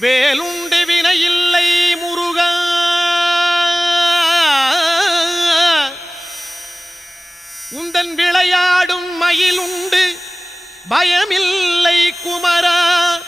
வேலுண்டு வினையில்லை முருக. உந்தன் விளையாடும் மயிலுண்டு பயமில்லை குமரா.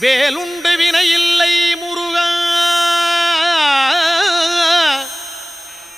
வேலுண்டு வினையில்லை முருக.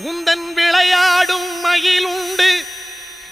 உந்தன் விளையாடும் மயிலுண்டு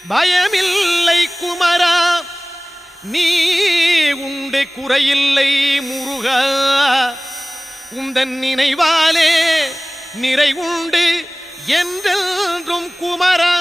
பயமில்லை குமரா. நீ உண்டு குறையில்லை முருக. உந்தன் நினைவாலே நிறைவுண்டு என்றென்றும் குமரா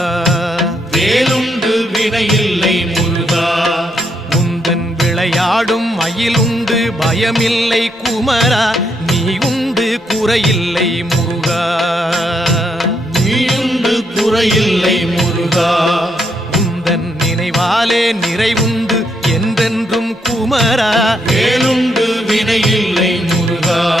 குறையில்லை முருகா. உந்தன் நினைவாலே நிறைவுண்டு என்றென்றும் குமரா. வேலுண்டு வினையில்லை முருகா.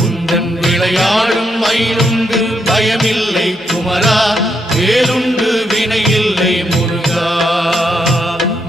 உந்தன் விளையாடும் மயிலுண்டு பயமில்லை குமரா. வேலுண்டு வினையில்லை முருகா.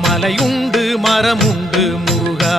மலையுண்டு மரமுண்டு முருகா.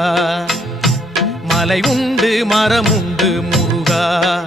மலை உண்டு மரமுண்டு முருகா.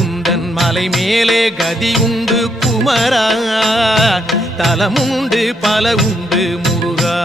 உந்தன் மலை மேலே கதி உண்டு குமரா தலமுண்டு பல உண்டு முருகா.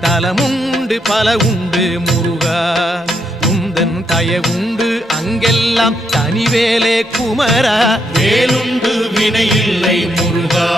தலமுண்டு பல உண்டு முருகா. உந்தன் தயவுண்டு அங்கெல்லாம் தனிவேலே குமரா. வேலுண்டு வினையில்லை முருகா.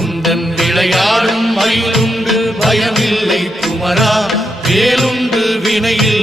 உந்தன் விளையாடும் மயிலுண்டு பயமில்லை குமரா. வேலுண்டு வினையில்லை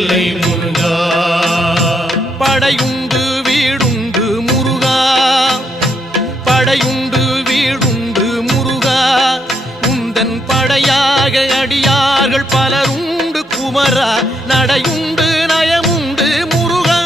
நடையுண்டு நயமுண்டு முருகா.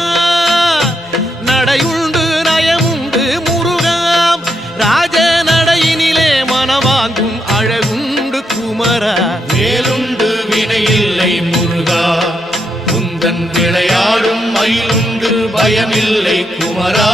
நடையுண்டு நயமுண்டு முருகாம் ராஜ நடையினிலே மனவாங்கும் அழகுண்டு குமரா. மேலுண்டு வினையில்லை முருகா. குந்தன் விளையாடும் மயிலுண்டு பயமில்லை குமரா.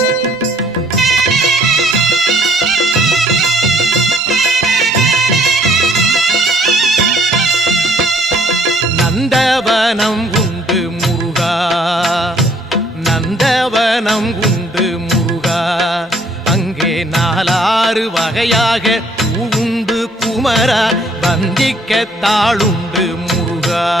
பூ உண்டு குமரா வந்திக்க தாளுண்டு முருகா.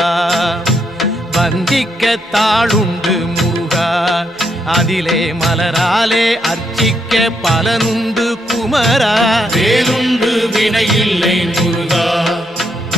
வந்திக்க தாளுண்டு முருகா. அதிலே மலராலே அர்ச்சிக்க பலனுண்டு குமரா. வேலுண்டு வினையில்லை முருகா.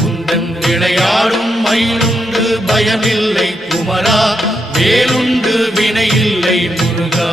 உந்தன் விளையாடும் மயிலுண்டு பயமில்லை குமரா. வேலுண்டு வினையில்லை முருகா.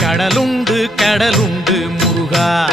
கடலுண்டு கடலுண்டு முருகா.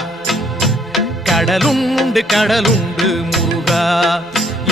கடலுண்டு கடலுண்டு முருகா.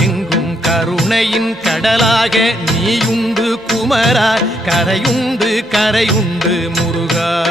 எங்கும் கருணையின் கடலாக நீயுண்டு குமரா. கரையுண்டு கரையுண்டு முருகா.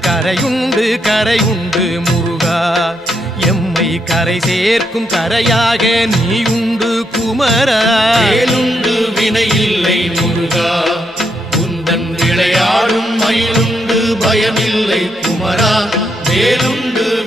கரையுண்டு கரையுண்டு முருகா. எம்மை கரை சேர்க்கும் கரையாக நீயுண்டு குமரா. வேலுண்டு வினையில்லை முருகா. உந்தன் விளையாடும் மயிலுண்டு பயமில்லை குமரா.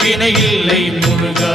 வினை இல்லை முருகா.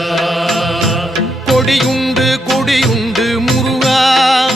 கொடியுண்டு கொடியுண்டு முருகா.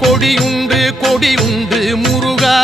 கொடியுண்டு கொடியுண்டு முருகா.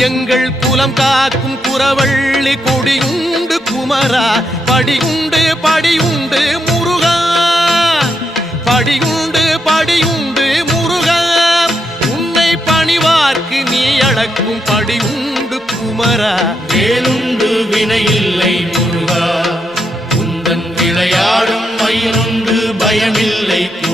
எங்கள் குலம் காக்கும் குறவள்ளி கொடியுண்டு குமரா. படியுண்டு படியுண்டு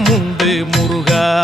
மனமுண்டு முருகா.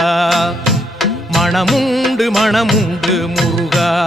மனமுண்டு மனமுண்டு முருகா.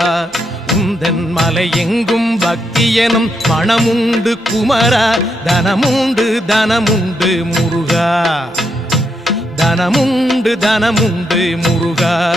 உந்தன் மலை எங்கும் பக்தி எனும் மனமுண்டு குமரா. தனமுண்டு தனமுண்டு முருகா. தனமுண்டு தனமுண்டு முருகா.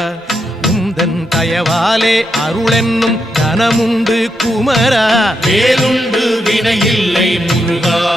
உந்தன் தயவாலே அருளென்னும் தனமுண்டு குமரா. வேலுண்டு வினையில்லை முருகா.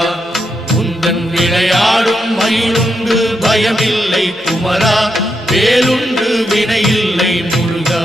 விளையாடும் மயிலுண்டு பயமில்லை குமரா வேலுண்டு வினையில்லை முருகா.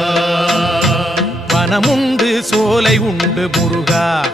வனமுண்டு சோலை உண்டு முருகா.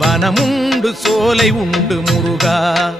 வனமுண்டு சோலை உண்டு முருகா.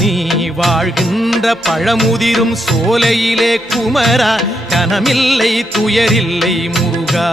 நீ வாழ்கின்ற பழமுதிரும் சோலையிலே குமரா கனமில்லை துயரில்லை முருகா.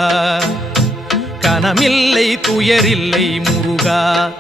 கனமில்லை துயரில்லை முருகா.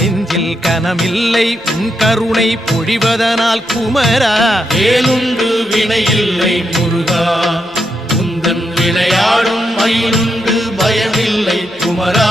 நெஞ்சில் கனமில்லை உன் கருணை பொழிவதனால் குமரா. வேலுண்டு வினையில்லை முருகா உந்தன் விளையாடும் மயிலுண்டு பயமில்லை குமரா.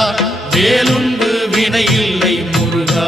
வேலுண்டு வினையில்லை முருகா.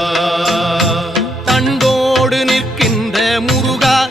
தண்டோடு நிற்கின்ற முருகா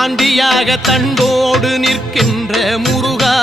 ஆண்டியாக தண்டோடு நிற்கின்ற முருகா.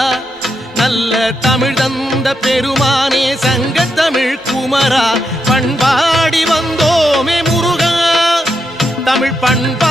நல்ல தமிழ் தந்த பெருமானே சங்க தமிழ் குமரா பண்பாடி வந்தோமே முருகா. தமிழ் பண்பா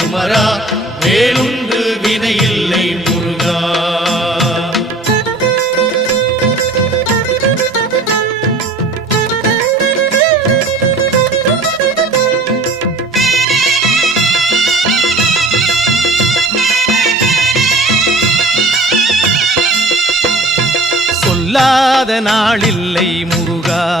சொல்லாத நாளில்லை முருகா.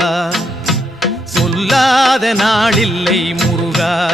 சொல்லாத நாளில்லை முருகா.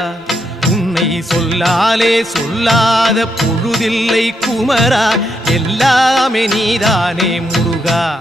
உன்னை சொல்லாலே சொல்லாத பொழுதில்லை குமரா. எல்லாமே நீதானே முருகா.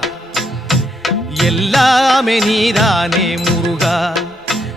எல்லாமே நீதானே முருகா.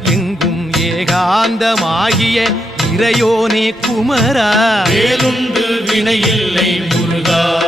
எங்கும் ஏகாந்தமாகிய இறையோனே குமரா. வேலுண்டு வினையில்லை முருகா.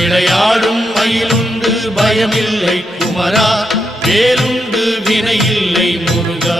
விளையாடும் மயிலுண்டு பயமில்லை குமரா வேலுண்டு வினையில்லை முருகா.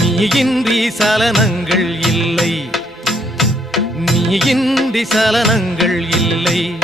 நீயின்றி சலனங்கள் இல்லை. நீயின்றி சலனங்கள் இல்லை.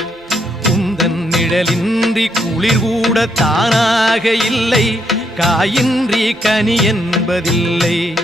உந்தன் நிழலின்றி குளிர் கூட தானாக இல்லை. காயின்றி கனி என்பதில்லை.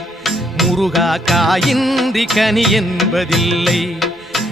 முருகா காயின்றி கனி என்பதில்லை.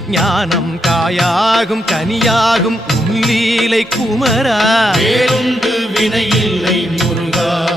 ஞானம் காயாகும் கனியாகும் உன்லீலை குமரா. வேலுண்டு வினையில்லை முருகா.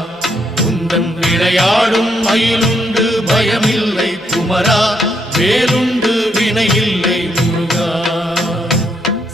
உந்தன் விளையாடும் மயிலுண்டு பயமில்லை குமரா. வேலுண்டு வினையில்லை முருகா.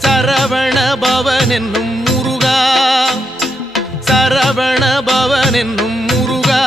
சரவண பவன் என்னும் முருகா. சரவண பவன் என்னும் முருகா.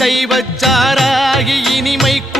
சைவச்சாராகி விளைகின்ற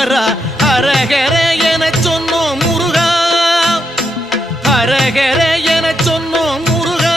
குமரா ஹரஹர என சொன்னோம் முருகா. ஹரஹர என சொன்னோம் முருகா.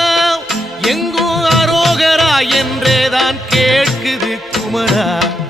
எங்கும் அரோகரா என்றேதான் கேட்குது குமரா.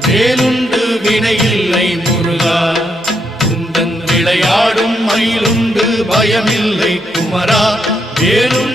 வேலுண்டு வினையில்லை முருகா. குந்தன் விளையாடும் மயிலுண்டு பயமில்லை குமரா. வேலுண்டு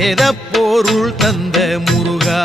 வேத பொருள் தந்த முருகா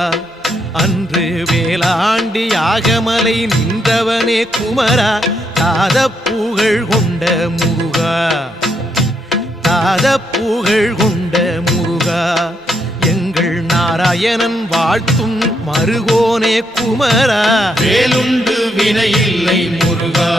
அன்று வேளாண்டி யாகமலை நின்றவனே குமரா தாத புகழ் கொண்ட முருகா. தாத புகழ் கொண்ட முருகா எங்கள் நாராயணன் வாழ்த்தும் மருகோனே குமரா. வேலுண்டு வினையில்லை முருகா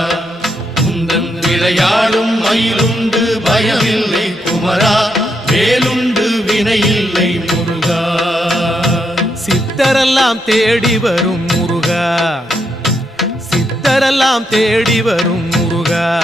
உந்தன் விளையாடும் மயிலுண்டு பயமில்லை குமரா. வேலுண்டு இணை இல்லை முருகா. சித்தரெல்லாம் தேடி வரும் முருகா. சித்தரெல்லாம் தேடி வரும் முருகா.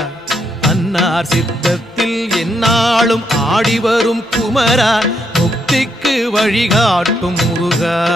அன்னார் சித்தத்தில் எந்நாளும் ஆடி வரும் குமரா. முக்திக்கு வழிகாட்டும் முருகா.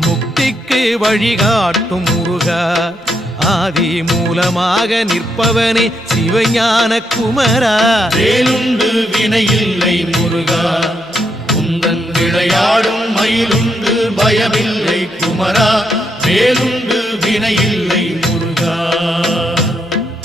முக்திக்கு வழிகாட்டும் முருகா. ஆதி மூலமாக நிற்பவனே சிவஞான குமரா. வேலுண்டு வினையில்லை முருகா. உந்தன் விளையாடும் மயிலுண்டு பயமில்லை குமரா. வேலுண்டு வினையில்லை முருகா.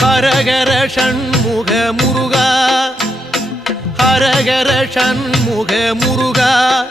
ஹரஹர ஷண்முக முருகா. ஹரஹர ஷண்முக முருகா.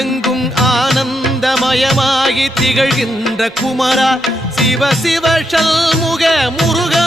எங்கும் ஆனந்தமயமாகி திகழ்கின்ற குமரா சிவ சிவ ஷண்முக முருகா.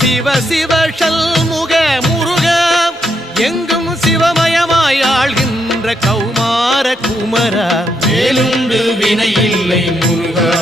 சிவ சிவ ஷண்முக முருகா எங்கும் சிவமயமாய் ஆழ்கின்ற கௌமார குமரா. மேலுண்டு வினையில்லை முருகா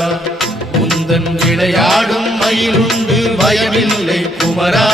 உந்தன் விளையாடும் மயிலுண்டு பயமில்லை குமரா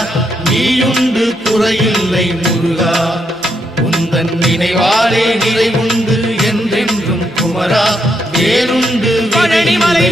நீயுண்டு குறையில்லை முருகா. உந்தன் நினைவாலே நிறைவுண்டு என்றென்றும் குமரா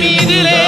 மீதிலே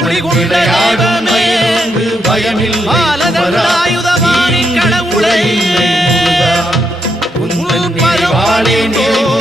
குடிகொண்ட விளையாடும் தெய்வமே, மயிலுண்டு பயமில்லை குமரா. பாலதண்டாயுதபாணி நீயுண்டு கடவுளே, உந்தன் நினைவாலே நிறைவுண்டு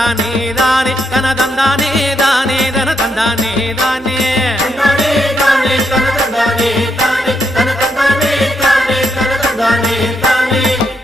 தந்தானே தானே தன தந்தானே தானே தன தந்தானே தானே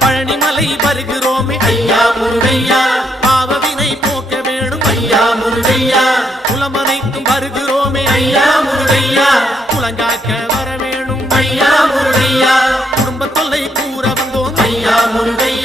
பழனிமலை வருகிறோமே. ஐயா முருகையா. பாவவினை போக்க வேணும். ஐயா முருகையா. குலமனைக்கும் வருகிறோமே. ஐயா முருகையா. குலங்காக்க வர வேணும். ஐயா முருகையா. குடும்ப தொல்லை கூற வந்தோம். ஐயா முருகையா.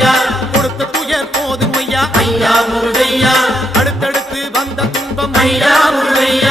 غيلان غيلان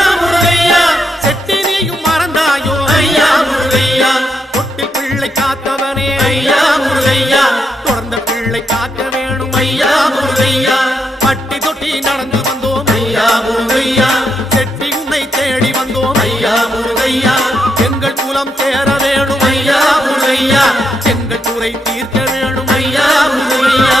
எங்கள் குறை தீர்க்க வேணும் ஐயா. முருகையா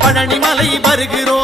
பழனிமலை வருகிறோம்.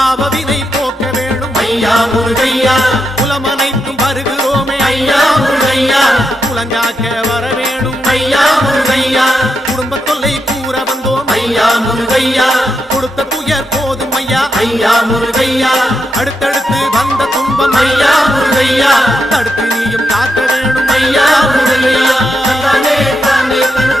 ஐயா கொடுத்த துயர் போதும் ஐயா. ஐயா முருகையா. அடுத்தடுத்து வந்த துன்பம் ஐயா. முருகையா. தடுத்து நீயும் காக்க வேணும் ஐயா. முருகையா. தானே தானே தானே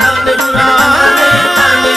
தானே தானே